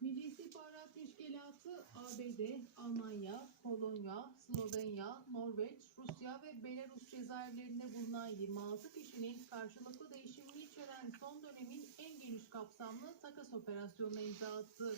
Milli İstihbarat Teşkilatı ABD, Almanya, Polonya, Slovenya, Norveç, Rusya ve Belarus cezaevlerinde bulunan 26 kişinin karşılıklı değişimini içeren son dönemin en geniş kapsamlı takas operasyonuna imza attı.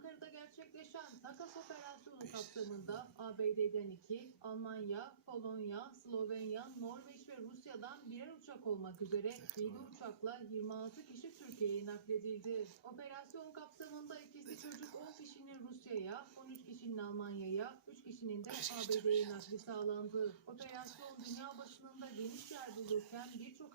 Ankara'da gerçekleşen takas operasyonu kapsamında ABD'den 2, Almanya, Polonya, Slovenya, Norveç ve Rusya'dan birer uçak olmak üzere 7 uçakla 26 kişi Türkiye'ye nakledildi. Operasyon kapsamında ikisi çocuk 10 kişinin Rusya'ya, 13 kişinin Almanya'ya, 3 kişinin de ABD'ye nakli sağlandı. Operasyon dünya basınında geniş yer bulurken birçok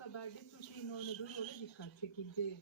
haberde Türkiye'nin oynadığı role dikkat çekildi.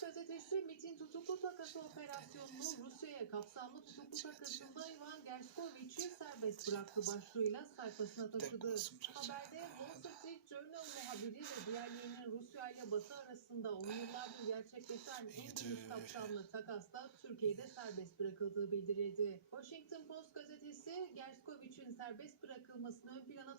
Gazetesi MIT'in tutuklu takası operasyonunu Rusya'ya kapsamlı tutuklu takasında Ivan Gershkovic'i serbest bıraktı başlığıyla sayfasına taşıdı. Haberde Wall Street Journal muhabiri ve diğerlerinin Rusya ile Batı arasında on yıllardır gerçekleşen en büyük kapsamlı takasla Türkiye'de serbest bırakıldığı bildirildi. Washington Post gazetesi Gershkovic'in serbest bırakılmasını ön plana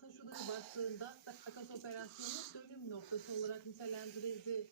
taşıdığı başlığında takas operasyonu dönüm noktası olarak nitelendirildi.